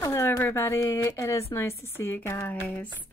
Hello everybody, it is nice to see you guys.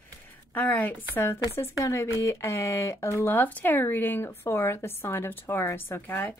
Alright, so this is going to be a, love tarot reading for the sign of Taurus, okay?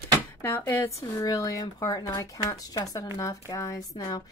Now, it's really important. I can't stress it enough, guys. Now,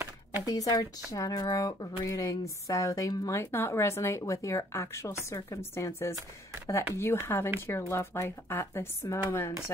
these are general readings, so they might not resonate with your actual circumstances that you have into your love life at this moment.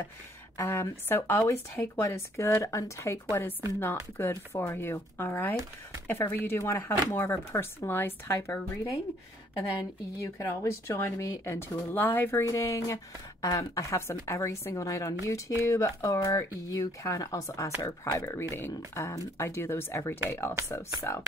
Um, so always take what is good and take what is not good for you, all right? If ever you do want to have more of a personalized type of reading, and then you can always join me into a live reading. Um, I have some every single night on YouTube, or you can also ask for a private reading. Um, I do those every day also, so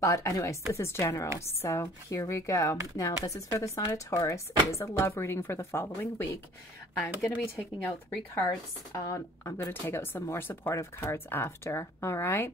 but anyways, this is general. So here we go. Now, this is for the sign of Taurus. It is a love reading for the following week. I'm going to be taking out three cards. Um, I'm going to take out some more supportive cards after. All right.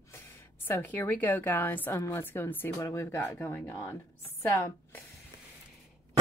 So here we go, guys. And let's go and see what we've got going on. So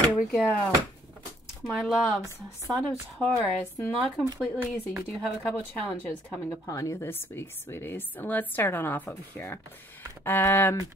here we go. My loves, Sign of Taurus, not completely easy. You do have a couple challenges coming upon you this week, sweeties. let's start on off over here. Um,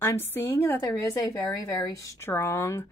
I'm seeing that there is a very, very strong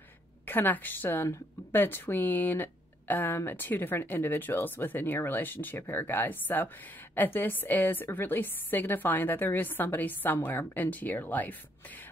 connection between um, two different individuals within your relationship here, guys. So uh, this is really signifying that there is somebody somewhere into your life.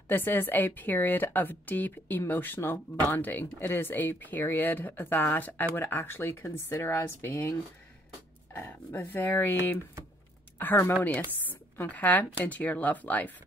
This is a period of deep emotional bonding. It is a period that I would actually consider as being um, very harmonious, okay, into your love life.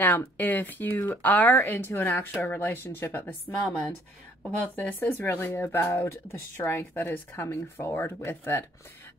Now, if you are into an actual relationship at this moment, well, this is really about the strength that is coming forward with it.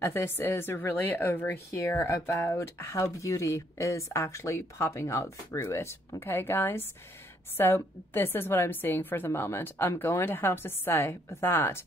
Uh, this is really over here about how beauty is actually popping out through it. Okay, guys? So this is what I'm seeing for the moment. I'm going to have to say that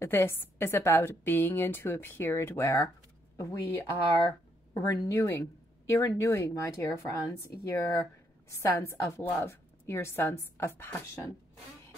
this is about being into a period where we are renewing you're renewing, my dear friends, your sense of love, your sense of passion.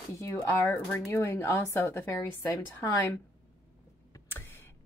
You are renewing also at the very same time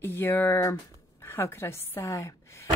your, how could I say,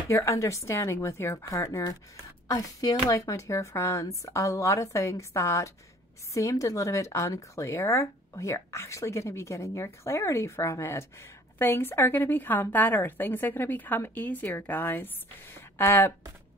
your understanding with your partner. I feel like, my dear friends, a lot of things that seemed a little bit unclear, you're actually going to be getting your clarity from it. Things are going to become better. Things are going to become easier, guys uh,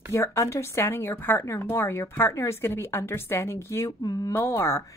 you're understanding your partner more. Your partner is going to be understanding you more,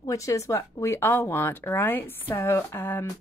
which is what we all want, right? So um,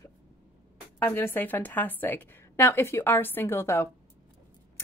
I'm going to say fantastic. Now, if you are single, though,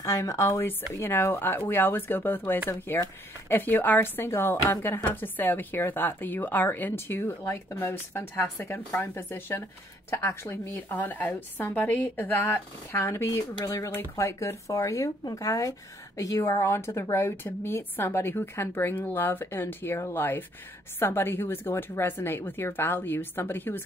I'm always, you know, uh, we always go both ways over here. If you are single, I'm going to have to say over here that, that you are into like the most fantastic and prime position to actually meet on out somebody that can be really, really quite good for you, okay? You are onto the road to meet somebody who can bring love into your life, somebody who is going to resonate with your values, somebody who is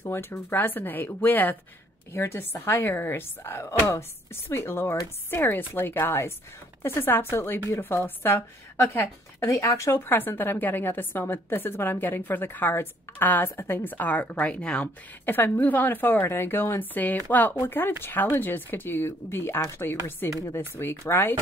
going to resonate with your desires. Oh, sweet Lord. Seriously, guys. This is absolutely beautiful. So, okay, the actual present that I'm getting at this moment, this is what I'm getting for the cards as things are right now. If I move on forward and I go and see, well, what kind of challenges could you be actually receiving this week, right?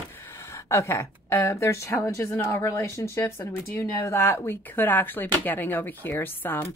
Okay, uh, there's challenges in all relationships, and we do know that we could actually be getting over here some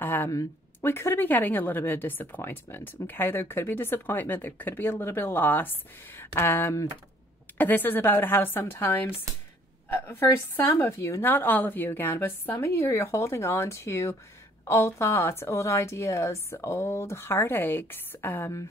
um, we could be getting a little bit of disappointment. Okay, there could be disappointment. There could be a little bit of loss. Um, this is about how sometimes, uh, for some of you, not all of you again, but some of you, you're holding on to old thoughts, old ideas, old heartaches, um,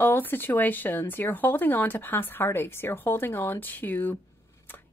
old situations. You're holding on to past heartaches. You're holding on to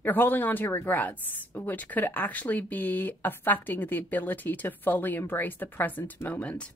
you're holding on to regrets, which could actually be affecting the ability to fully embrace the present moment.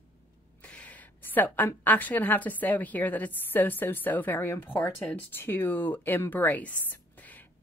So I'm actually going to have to say over here that it's so, so, so very important to embrace.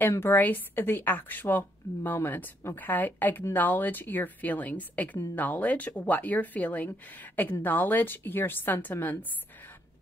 Embrace the actual moment, okay? Acknowledge your feelings. Acknowledge what you're feeling. Acknowledge your sentiments.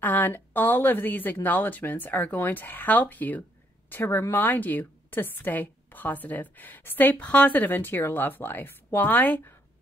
And all of these acknowledgments are going to help you to remind you to stay positive. Stay positive into your love life. Why?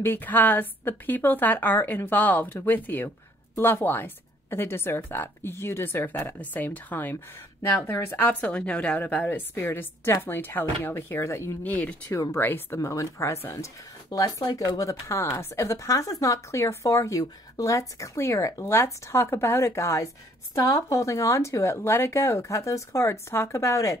Because the people that are involved with you, love-wise, They deserve that. You deserve that at the same time. Now, there is absolutely no doubt about it. Spirit is definitely telling you over here that you need to embrace the moment present. Let's let go of the past. If the past is not clear for you, let's clear it. Let's talk about it, guys. Stop holding on to it. Let it go. Cut those cords. Talk about it.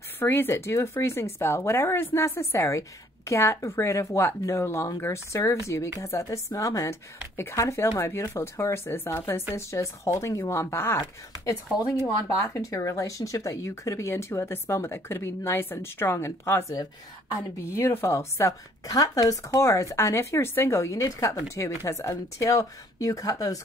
Freeze it. Do a freezing spell. Whatever is necessary get rid of what no longer serves you because at this moment I kind of feel my beautiful Taurus is that this is just holding you on back it's holding you on back into a relationship that you could be into at this moment that could be nice and strong and positive and beautiful so cut those cords and if you're single you need to cut them too because until you cut those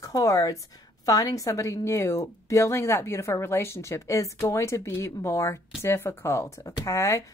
cords finding somebody new, building that beautiful relationship is going to be more difficult, okay?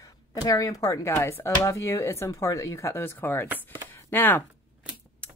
very important, guys. I love you. It's important that you cut those cords. Now,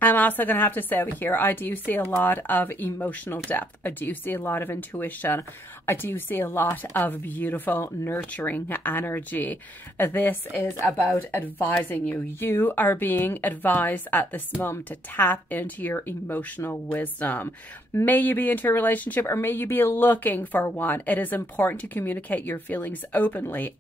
I'm also going to have to say over here, I do see a lot of emotional depth. I do see a lot of intuition. I do see a lot of beautiful, nurturing energy. This is about advising you. You are being advised at this moment to tap into your emotional wisdom. May you be into a relationship or may you be looking for one. It is important to communicate your feelings openly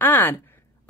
and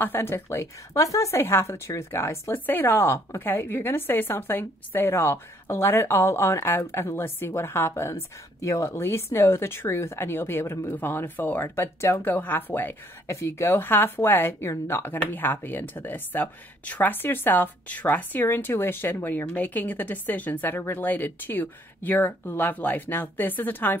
authentically. Let's not say half of the truth, guys. Let's say it all, okay? If you're going to say something, say it all. Let it all on out and let's see what happens. You'll at least know the truth and you'll be able to move on forward. But don't go halfway. If you go halfway, you're not going to be happy into this. So trust yourself, trust your intuition when you're making the decisions that are related to your love life. Now, this is a time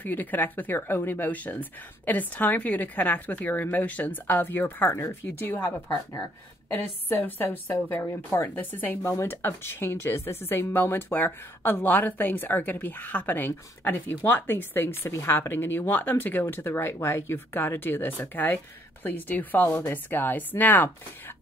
for you to connect with your own emotions. It is time for you to connect with your emotions of your partner if you do have a partner. It is so, so, so very important. This is a moment of changes. This is a moment where a lot of things are going to be happening. And if you want these things to be happening and you want them to go into the right way, you've got to do this, okay? Please do follow this, guys. Now,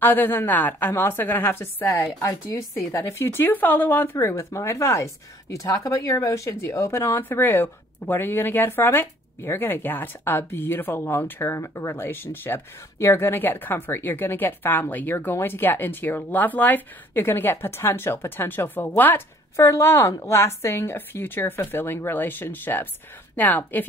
other than that, I'm also going to have to say, I do see that if you do follow on through with my advice, you talk about your emotions, you open on through, what are you going to get from it? You're going to get a beautiful long-term relationship. You're going to get comfort. You're going to get family. You're going to get into your love life. You're going to get potential. Potential for what? For long-lasting, future fulfilling relationships. Now, if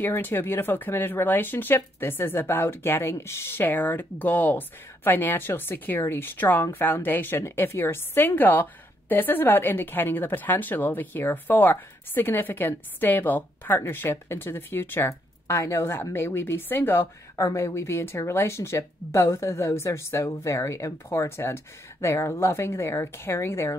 you're into a beautiful committed relationship, this is about getting shared goals, financial security, strong foundation. If you're single, this is about indicating the potential over here for significant, stable partnership into the future. I know that may we be single or may we be into a relationship. Both of those are so very important. They are loving, they are caring, they are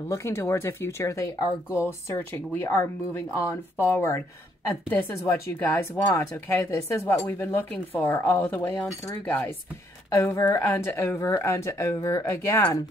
looking towards a future, they are goal searching. We are moving on forward. And this is what you guys want, okay? This is what we've been looking for all the way on through, guys. Over and over and over again.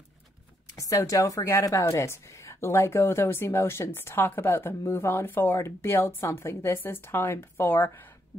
So don't forget about it. Let go those emotions. Talk about them. Move on forward. Build something. This is time for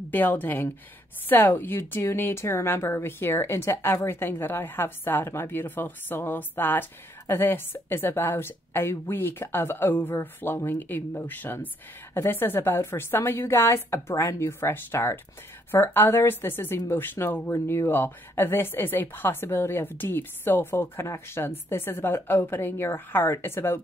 building. So you do need to remember over here into everything that I have said, my beautiful souls, that this is about a week of overflowing emotions. This is about, for some of you guys, a brand new fresh start. For others, this is emotional renewal. This is a possibility of deep, soulful connections. This is about opening your heart. It's about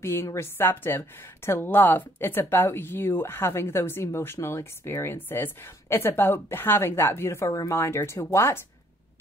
being receptive to love. It's about you having those emotional experiences. It's about having that beautiful reminder to what?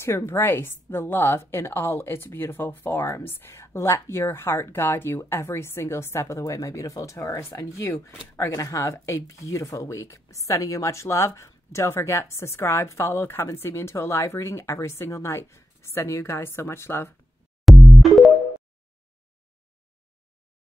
To embrace the love in all its beautiful forms. Let your heart guide you every single step of the way, my beautiful Taurus, and you are going to have a beautiful week. Sending you much love. Don't forget, subscribe, follow, come and see me into a live reading every single night. Sending you guys so much love.